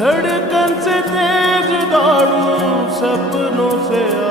धड़कन से तेज दौड़ू सपनों से आ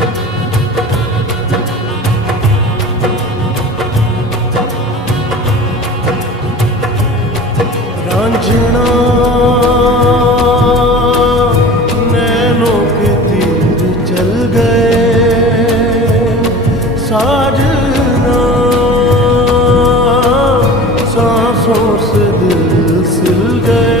से दिल सिल गए।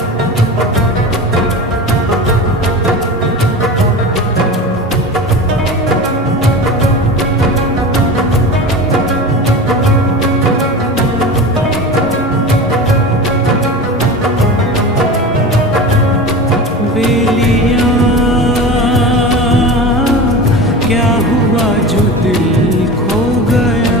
क्या हुआ जो दिल खो गया?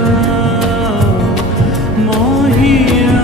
मोहिया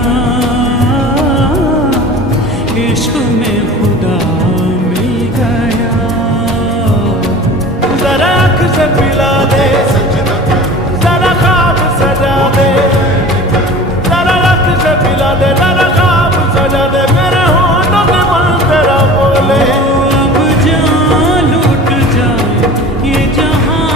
इश्क में खुदा